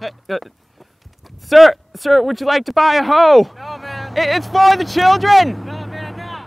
Hey, uh, sir, sir, would you like to buy a hoe? No, man. It- it's for the children. No, man, no.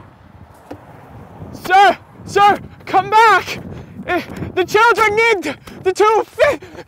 Sir, sir, come back. Eh, The children need the two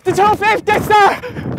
the two fifty, sir.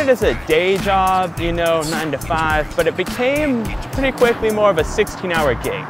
Started as a day job, you know, nine to five, but it became pretty quickly more of a 16 hour gig.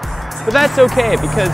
But that's okay because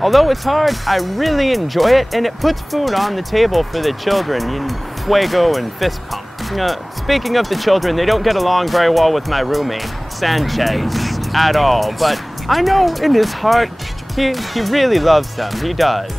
although it's hard, I really enjoy it and it puts food on the table for the children in Fuego and Fist Pump. Uh, speaking of the children, they don't get along very well with my roommate, Sanchez, at all, but I know in his heart, he, he really loves them, he does.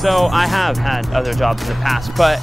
So I have had other jobs in the past, but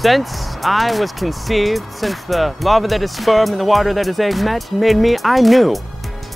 since I was conceived, since the lava that is sperm and the water that is egg met made me, I knew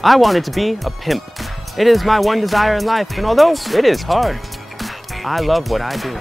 I wanted to be a pimp. It is my one desire in life, and although it is hard, I love what I do.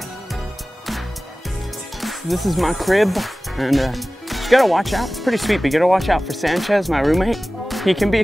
This is my crib, and uh, you gotta watch out. It's pretty sweet, but you gotta watch out for Sanchez, my roommate. He can be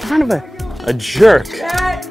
kind of a, a jerk. Dad!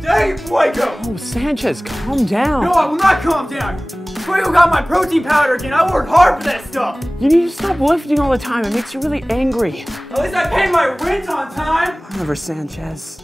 Dang it, Fuego! Oh, Sanchez, calm down. No, I will not calm down. Fuego got my protein powder again. I worked hard for that stuff. You need to stop lifting all the time. It makes you really angry. At least I paid my rent on time. Whatever, Sanchez.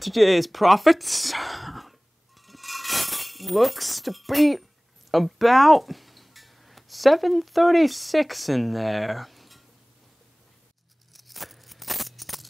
Today's profits looks to be about 736 in there.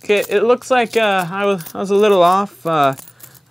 Okay, it looks like uh, I was I was a little off. Uh,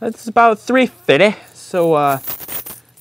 it's about 350. So uh,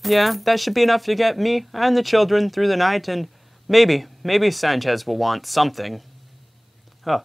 yeah, that should be enough to get me and the children through the night, and maybe, maybe Sanchez will want something. Huh.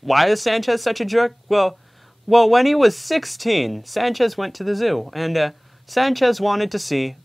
Why is Sanchez such a jerk? Well, well, when he was 16, Sanchez went to the zoo, and uh, Sanchez wanted to see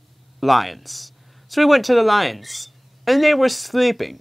lions. So he went to the lions, and they were sleeping.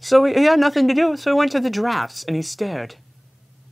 So he had nothing to do, so he went to the giraffes, and he stared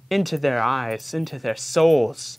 into their eyes, into their souls.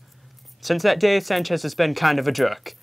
Since that day, Sanchez has been kind of a jerk.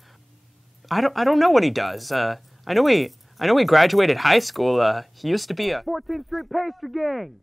I don't, I don't know what he does. Uh, I know he, I know he graduated high school. Uh, he used to be a. 14th Street Pastry Gang.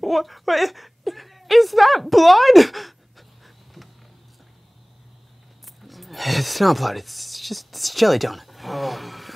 What, what, is that blood? It's not blood. It's just it's jelly donut.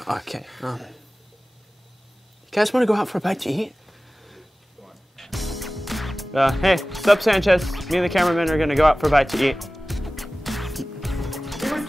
Okay. Um, you guys want to go out for a bite to eat? Uh, hey, sup, Sanchez? Me and the cameraman are gonna go out for a bite to eat.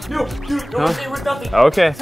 It no, dude, don't Huh? say it was nothing. Okay.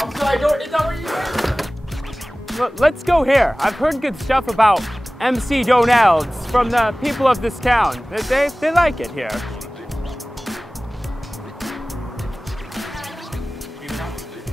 I'm sorry, don't, it's not what you. Well, let's go here. I've heard good stuff about McDonald's from the people of this town. They, they, they like it here.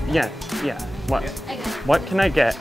Yeah, yeah. What, what can I get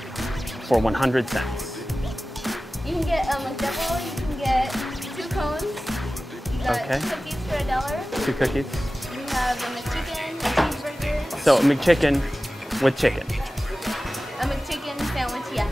for 100 cents? You can get um, a McDouble, you can get two cones, you got Okay. cookies for a dollar, Two cookies. So, a McChicken with chicken. a McChicken sandwich, yeah.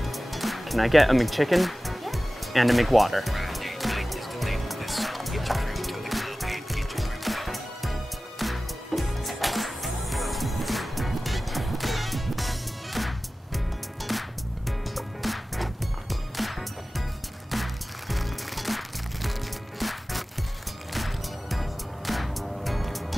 Can I get a McChicken Yeah. and a McWater?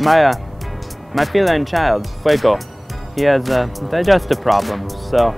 Uh, my feline child, Fuego, he has uh, digestive problems, so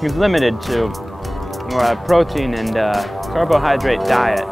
he's limited to uh, protein and uh, carbohydrate diet.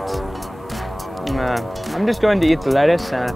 Uh, I'm just going to eat the lettuce and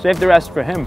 save the rest for him.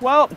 Well,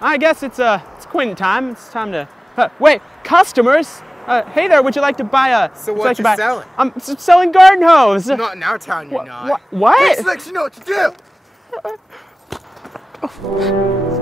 I guess it's uh, it's quitting time. It's time to uh, wait. Customers, uh, hey there. Would you like to buy a? So what like you buy, selling? I'm selling garden hose. Not in our town, you're Wha- not. wha- what? This lets you know what to do.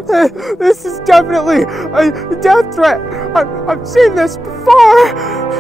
This is definitely a death threat. I, I've seen this before.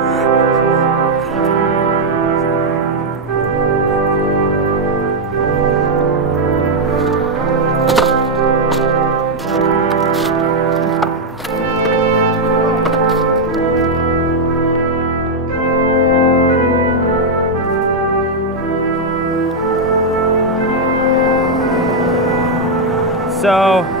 So,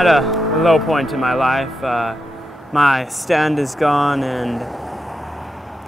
at a low point in my life. Uh, my stand is gone, and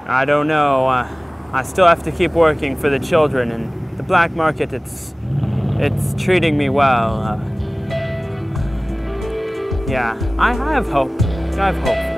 I don't know. Uh, I still have to keep working for the children, and the black market. It's it's treating me well. Uh, yeah, I have hope. I have hope